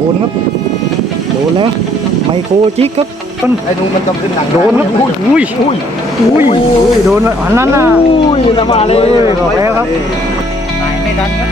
ดนครับโดนแล้วไมโครจิกครับมันไอ้ดูมันต้องขึ้นหนังโดนครับอุ้ยอุ้ยอุ้ยอุ้ยโดนอันนั้นน่ะอุ้ยละมาเลยบอกแล้วครับตายไม่ทันครับ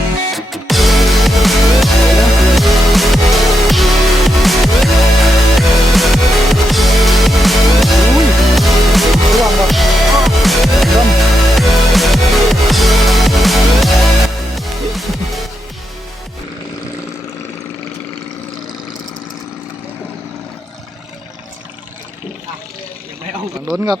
ฝั่งล้นครับ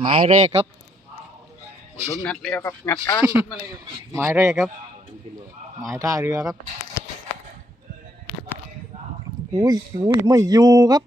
ไม้แรกครับ ลุ้นงัดแล้วครับ งัดข้างมาเลยครับไม้แรกครับไม้ท่าเรือครับ อุ้ยอุ้ยไม่อยู่ครับ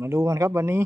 มาดูกันครับวันนี้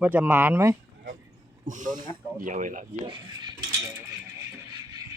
ว่าจะหมานไหมโดนงัดก่อน เยอะเวลาเยอะ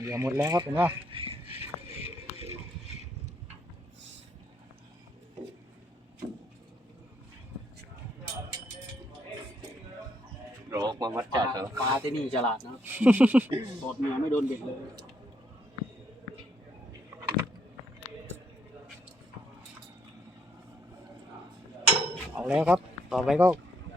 เหลือหมดแล้วครับเห็นป่ะ โรคมาวัดจัดเหรอปลาที่นี่ฉลาดนะโดดเหนือไม่โดนเด็กเลยเอาแล้วครับ ต่อไปก็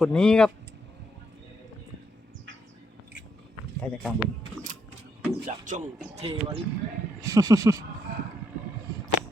คนนี้ครับถ้าจะกลางบนจากช่องเทวาลิ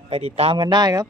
ไปติดตามกันได้ครับ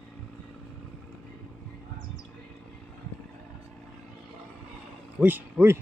อุ้ยอุ้ย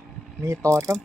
มีตอดครับ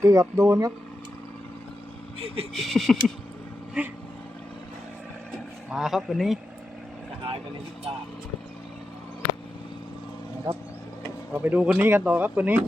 เกือบโดนครับ มาครับวันนี้จะหายไปในทิศตานะครับ เราไปดูคนนี้กันต่อครับคนนี้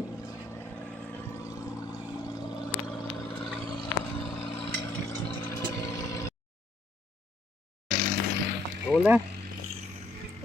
นแล้ว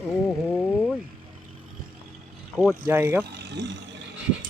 โอ้โหยโคตรใหญ่ครับ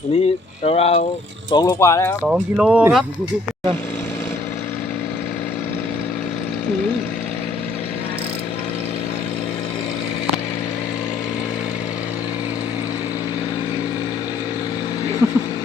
อันนี้เราๆสองโลกว่าแล้วครับสองกิโลครับ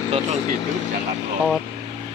ตัวต้องติดพื้นจะหลับคตออด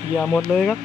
เหยื่อหมดเลยครับ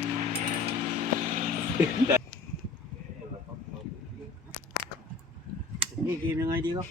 นี่เกมยังไงดีครับ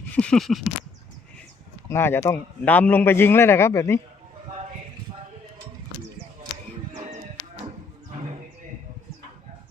น่าจะต้องดำลงไปยิงเลยนะครับ แบบนี้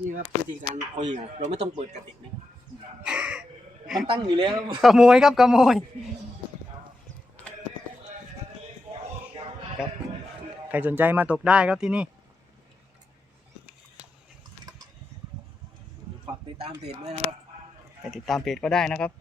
นี่ครับวิธีการเอาเหยื่อเราไม่ต้องเปิดกระติกนะมันตั้งอยู่แล้วครับขโมยครับขโมยครับใครสนใจมาตกได้ครับที่นี่ฝากติดตามเพจด้วยนะครับ ไปติดตามเพจก็ได้นะครับ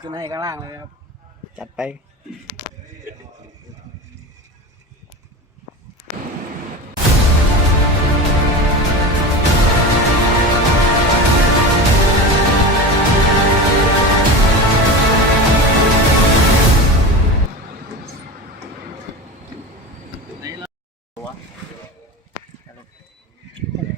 ขึ้นให้ข้างล่างเลยนะครับ จัดไป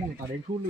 มุ่งต่อเด่นพูดเล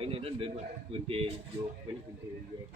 ยอืมเอาอืมข้างบนนี่เลยจัดตกใจด้นเนาะเอาไอ้ในนั้นเดินมาปืนเตยโยกเป็นปืนเตยแยก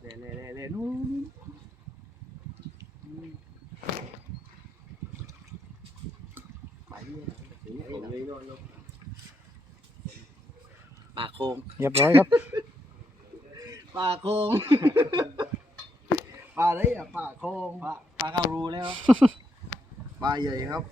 เล่เล่เล่เล่นู่นไปเรื่อยถึงผมเลยนอนเนาะปากโคงเรียบร้อยครับ ปากโคงปลาอะไรอะปลาโคงปลาปลาเข้ารูแล้วปลาใหญ่ครับ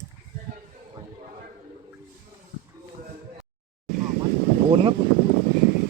โดนครับ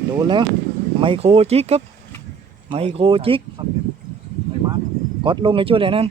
โดนแล้ว ไมโครจิกครับ ไมโครจิกกดลงในช่วยเลยนั่น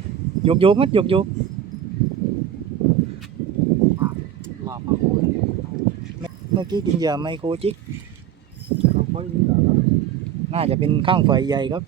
โยกโยกมัดโยกโยกเมื่อกี้กินเยื่อไมโครจิกเราค่อยนี่เหรอน่าจะเป็นข้างไฟใหญ่ครับ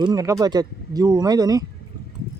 ลุ้นกันครับว่าจะอยู่ไหมตัวนี้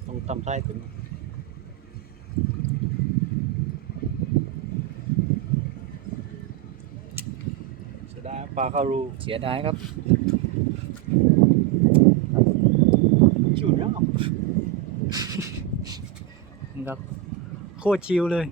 ต้องทำใต้ถึงเสียดายปลาเข้ารูเสียดายครับชิวเนาะครับ โคตรชิวเลย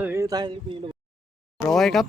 เลยใต้มีลร้อยครับ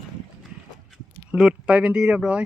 หลุดไปเป็นที่เรียบร้อย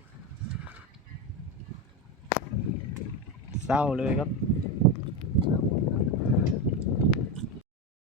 เศร้าเลยครับ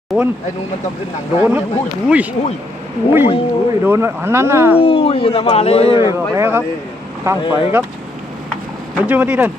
โดนไอ้นุ่งมันต้องขึ้นหนังโดนครับอุ้ยอุ้ยอุ้ยอุ้ยโดนอันนั้นน่ะอุ้ยนะมาเลยบอกแล้วครับข้างไฟครับบรรจุมาที่เดิน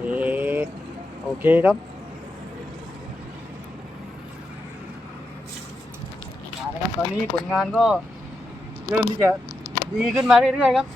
เอ๊ะโอเคครับ เอาละครับ ตอนนี้ผลงานก็เริ่มที่จะดีขึ้นมาเรื่อยๆครับ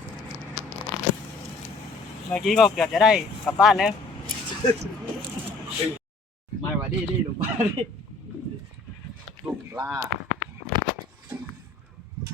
เมื่อกี้ก็เกือบจะได้กลับบ้านแล้วไม่ว่าดิดิลูกปลาดิลูกปลา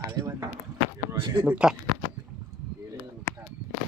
อะไรวะเนี่ยเรียบร้อยแล้วลูกตัดดีเลย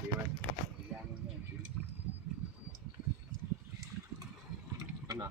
ดีไหมขนาด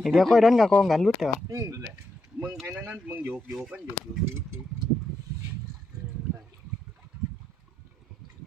เดี๋ยวค่อยดันกับกองกันรุดเถอะอืมมึงไอ้นั่นนั่นมึงโยกโยกกันโยกโยกดีดี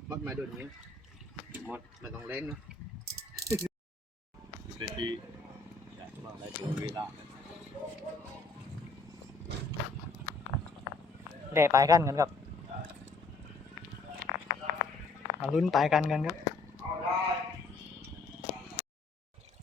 มัดมาโดนนี้หมดไม่ต้องเล่นนะเดี๋ยวที่อยากมาได้ถึงเวลาแด่ปลายกันกันครับมาลุ้นปลายกันกันครับ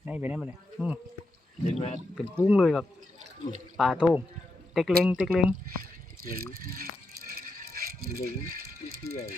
นี่เป็นไงมาเลยอืม เห็นไหมเป็นปุ้งเลยครับปลาโต้งเต็กเล็งเต็กเล็งเห็นลิงเที่ยว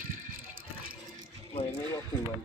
ไว้ไม่ว่าคือมัน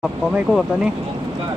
ครับขอไมโครครับตอนนี้มองบ้าน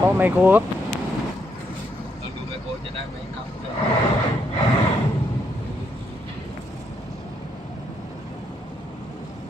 ขอไมโครครับลองดูไมโครจะได้ไหมครับ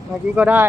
เมื่อกี้ก็ได้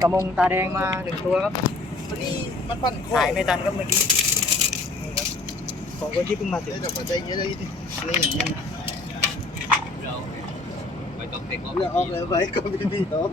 กระมงตาแดงมาหนึ่งตัวครับวันนี้มันปั่นคอถ่ายไม่ทันครับเมื่อกี้นี่ครับ ของคนที่เพิ่งมาถึงเดี๋ยวจะมาใจเยอะเลยทีนี่อย่างนี้เราไม่ต้องเตะก็เลือกออกเลยไปก็ไม่มีโต๊ะ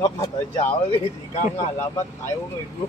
นอกมาแต่เช้าเลยสี่เก้างานแล้วมันตายว่าเงินรู้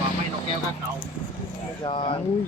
ว่าไม่นกแก้วก็เก่าจะอุ้ย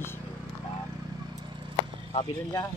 ปลาปีเล่นย่าง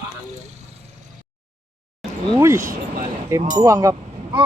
บางเลยอุ้ยเต็มพ่วงครับอ๋อ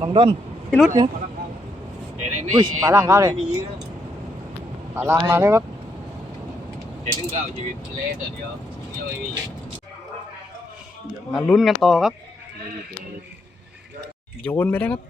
น้องดอนพี่รุดเนี่ย อุ้ยปลาล่างเข้าเลยไม่มีเยอะปลาลางมาแล้วครับเดี๋ยวนึงก็เอาชีวิตเละแต่เดียวยังไม่มีมาลุ้นกันต่อครับไม่มีตัวเลยโยนไปได้ครับ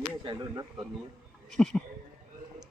นี่ใจรุ่นนะตอนนี้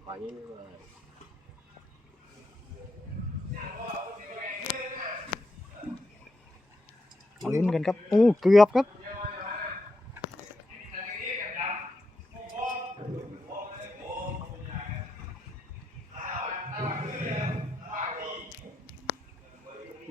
ป่านี้ว่า ลุ้นกันครับโอ้เกือบครับ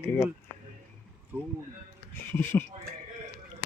เกือบทูน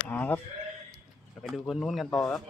อ่าครับจะไปดูคนนู้นกันต่อครับ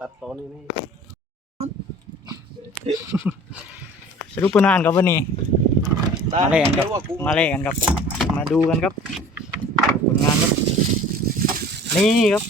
ตัดตอนนี้นี่ สรุปผลงานครับวันนี้มาเล่นครับว่ากูมาเล่นกันครับ มาดูกันครับผลงานครับ นี่ครับ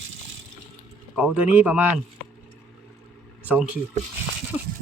เกาตัวนี้ประมาณสองขีด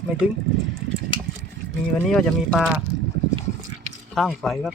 ไม่ถึง มีวันนี้ก็จะมีปลาข้างไฟครับ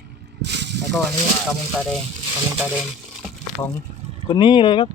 แล้วก็อันนี้กระมงตาแดงกระมงตาแดงของคนนี้เลยครับ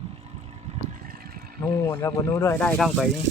นู่นครับคนนู้นด้วยได้ข้างไฟนี่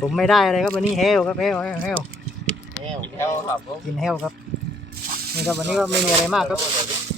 ผมไม่ได้อะไรครับวันนี้เฮลครับเฮลเฮลเฮลแก้วแก้วครับผมกินเฮลครับนี่ครับวันนี้ก็ไม่มีอะไรมากครับ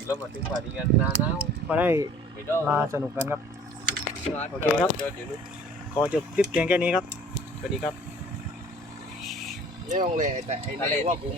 แล้วมาถึงป่านี้กันนานแล้วก็ได้ไม่ได้มาสนุกกันครับโอเคครับเดี๋ยวเดี๋ยวขอจบคลิปเพียงแค่นี้ครับสวัสดีครับเรื่องเลยแต่ไอ้นี่ว่ากู